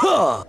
Huh!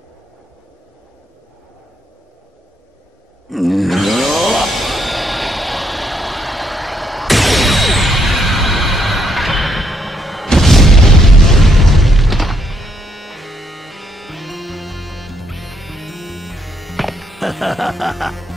Ha ha ha ha ha!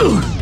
Ugh.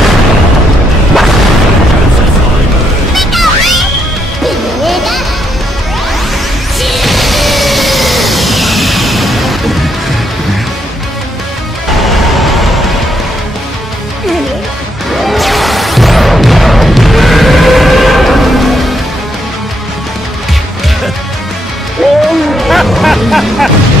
Ugh!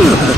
Ah!